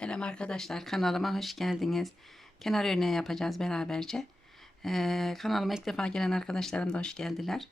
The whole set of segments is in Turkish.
Selam arkadaşlar kanalıma hoş geldiniz. Kenar örneği yapacağız beraberce. Ee, kanalıma ilk defa gelen arkadaşlarım da hoş geldiler.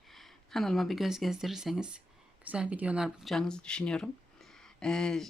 Kanalıma bir göz gezdirirseniz güzel videolar bulacağınızı düşünüyorum. Ee,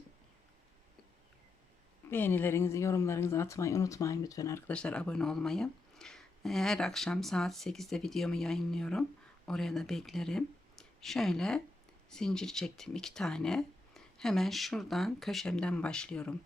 beğenilerinizi, yorumlarınızı atmayı unutmayın lütfen arkadaşlar abone olmayı. Ee, her akşam saat 8'de videomu yayınlıyorum. Oraya da beklerim. Şöyle zincir çektim iki tane. Hemen şuradan köşemden başlıyorum.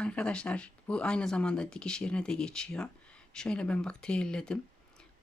Arkadaşlar bu aynı zamanda dikiş yerine de geçiyor. Şöyle ben bak teyilledim.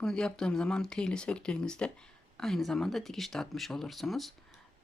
Bunu yaptığım zaman teyli söktüğünüzde aynı zamanda dikiş de atmış olursunuz.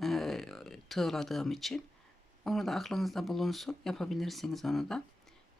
Ee, tığladığım için. Onu da aklınızda bulunsun. Yapabilirsiniz onu da.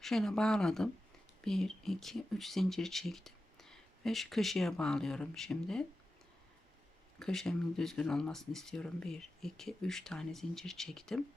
Şöyle bağladım. 1, 2, 3 zincir çektim. Ve şu köşeye bağlıyorum şimdi. Köşemin düzgün olmasını istiyorum. 1, 2, 3 tane zincir çektim.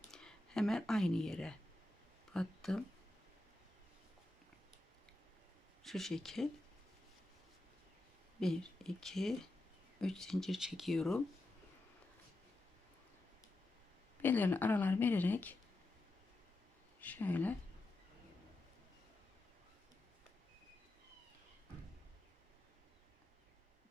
Hemen aynı yere battım. Şu şekil. 1, 2, 3 zincir çekiyorum. Belirli aralar vererek şöyle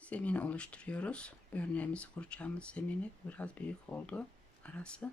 zemini oluşturuyoruz. Örneğimizi kuracağımız zemini biraz büyük oldu arası.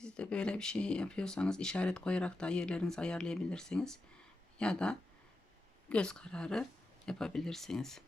Siz de böyle bir şey yapıyorsanız işaret koyarak da yerlerinizi ayarlayabilirsiniz. Ya da göz kararı yapabilirsiniz.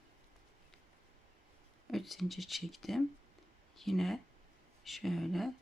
3 zincir çektim. Yine şöyle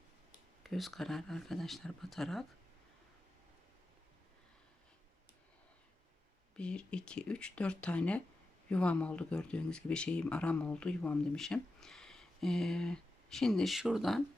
göz kararı arkadaşlar batarak 1 2 3 4 tane yuvam oldu gördüğünüz gibi şeyim aram oldu yuvam demişim. Ee, şimdi şuradan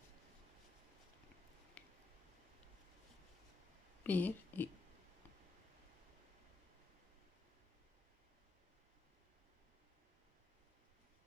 bir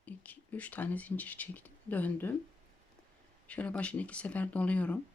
iki. Üç tane zincir çektim döndüm. Şöyle başını iki sefer doluyorum.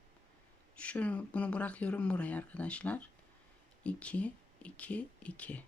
Şunu bunu bırakıyorum buraya arkadaşlar. 2 2 2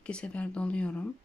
iki sefer doluyorum.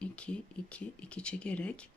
2 2 2 çekerek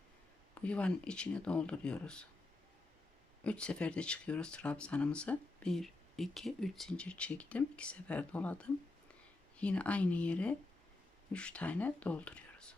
bu yuvanın içine dolduruyoruz. 3 seferde çıkıyoruz trabzanımızı. 1 2 3 zincir çektim. 2 sefer doladım. Yine aynı yere 3 tane dolduruyoruz.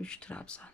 3 trabzan.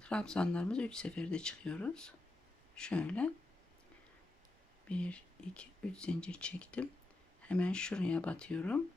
Trabzanlarımız 3 seferde çıkıyoruz. Şöyle. 1 2 3 zincir çektim. Hemen şuraya batıyorum.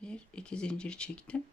1 2 zincir çektim.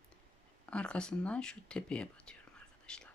Arkasından şu tepeye batıyorum arkadaşlar.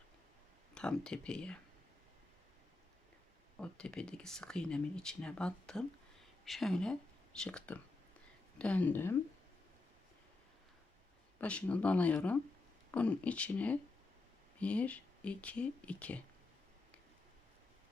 Tam tepeye o tepedeki sık iğnemin içine battım. Şöyle çıktım. Döndüm. Başını dolayıyorum bunun içine 1 2 2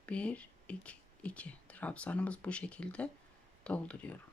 1 2 2 trabzanımız bu şekilde dolduruyorum.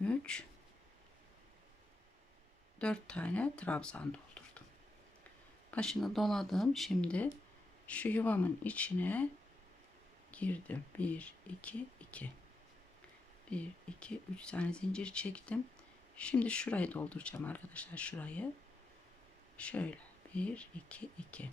3 4 tane trabzan doldurdum. Başını doladım. Şimdi şu yuvamın içine girdim. 1 2 2 1 2 3 tane zincir çektim. Şimdi şurayı dolduracağım arkadaşlar şurayı. Şöyle. 1 2 2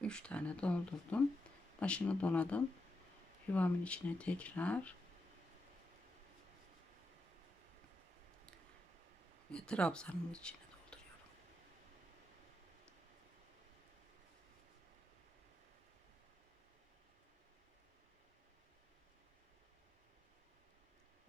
3 tane doldurdum. Başını doladım yuvamın içine tekrar. Ve trabzanın içine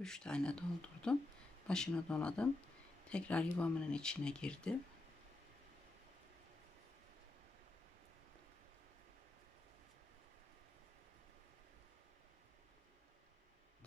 3 tane doldurdum. Başına doladım. Tekrar yuvamının içine girdim.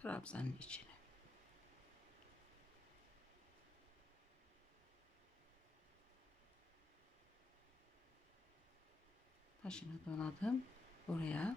trabzanın içine. Taşını doladım buraya.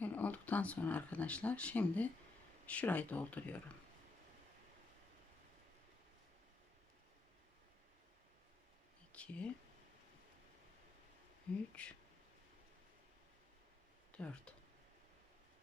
Böyle olduktan sonra arkadaşlar şimdi şurayı dolduruyorum. İki, üç, dört.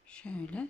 Şöyle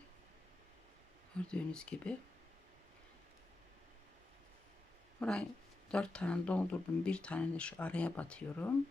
gördüğünüz gibi burayı dört tane doldurdum. Bir tane de şu araya batıyorum.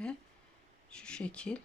Ve şu şekil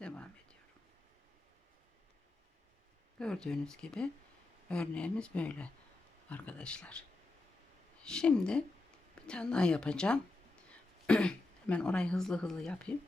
devam ediyorum. Gördüğünüz gibi örneğimiz böyle arkadaşlar. Şimdi bir tane daha yapacağım. Hemen orayı hızlı hızlı yapayım.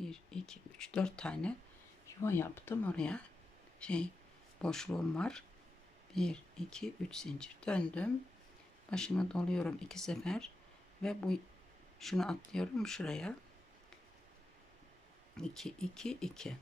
Bir, iki, üç, dört tane yuva yaptım oraya. Şey boşluğum var. Bir, iki, üç zincir döndüm. Başını doluyorum iki sefer ve bu şunu atlıyorum şuraya. 2 2 2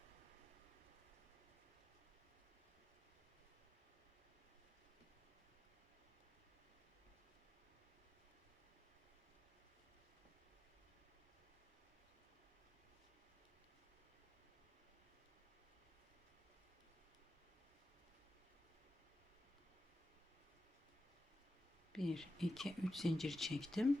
1 2 3 zincir çektim.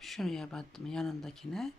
Şuraya battım yanındakine.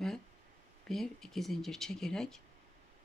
Ve bir iki zincir çekerek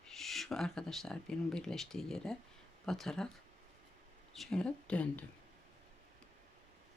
şu arkadaşlar benim birleştiği yere batarak şöyle döndüm.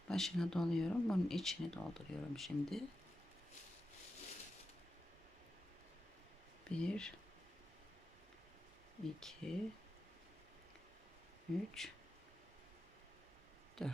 Başını doluyorum bunun içini dolduruyorum şimdi. Bir iki üç 4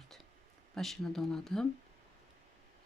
başını doladım.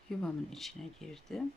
Yuvamın içine girdim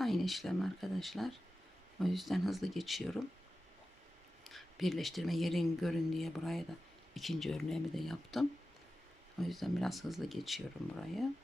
Aynı işlem arkadaşlar. O yüzden hızlı geçiyorum. Birleştirme yerin görün diye buraya da ikinci örneğimi de yaptım. O yüzden biraz hızlı geçiyorum burayı.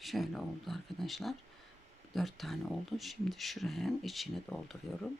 Şöyle oldu arkadaşlar. Dört tane oldu. Şimdi şuraya içine dolduruyorum.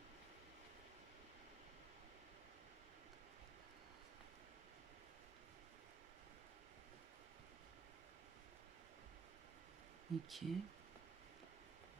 2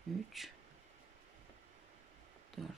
3 4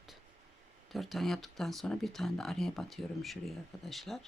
4 tane yaptıktan sonra bir tane de araya batıyorum şuraya arkadaşlar.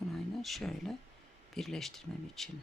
Bunu aynen şöyle birleştirmem için.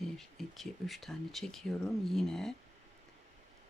1 2 3 tane çekiyorum. Yine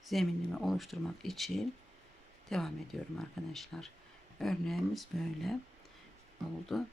zeminimi oluşturmak için devam ediyorum arkadaşlar. Örneğimiz böyle oldu.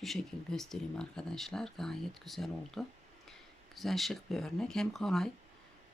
Şu şekil göstereyim arkadaşlar. Gayet güzel oldu. Güzel şık bir örnek. Hem kolay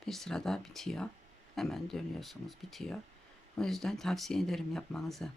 bir sırada bitiyor. Hemen dönüyorsunuz bitiyor. O yüzden tavsiye ederim yapmanızı.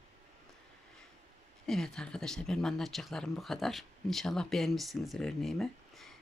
Evet arkadaşlar benim anlatacaklarım bu kadar. İnşallah beğenmişsinizdir örneğimi.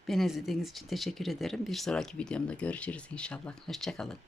Beni izlediğiniz için teşekkür ederim. Bir sonraki videomda görüşürüz inşallah. Hoşçakalın.